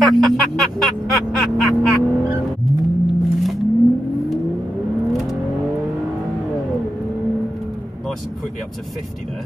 nice and quickly up to 50 there.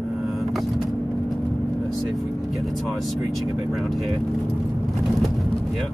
And let's see if we can get the tyres screeching a bit round here. Yeah.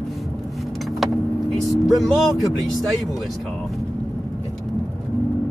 It's remarkably stable, this car.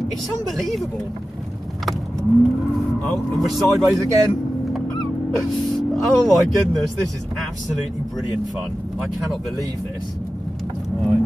It's unbelievable. Oh, and we're sideways again. Oh my goodness, this is absolutely brilliant fun. I cannot believe this. Right.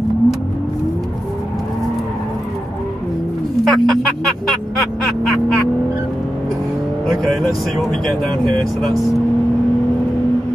okay, let's see what we get down here. So that's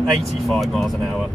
85 miles an hour.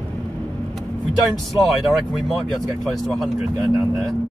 If we don't slide, I reckon we might be able to get close to 100 going down there.